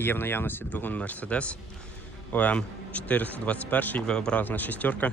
Є в наявності двигун Mercedes ОМ 421 V-образна шістерка.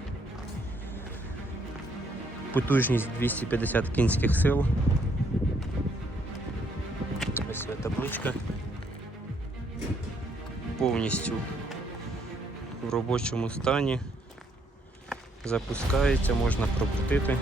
Потужність 250 кінських сил. Ось ця табличка. Повністю в робочому стані. Запускається, можна прокрутити.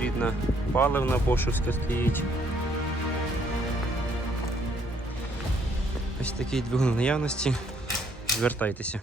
Рідна паливна бошовська стоїть. Ось такий двигун в наявності. Звертайтеся.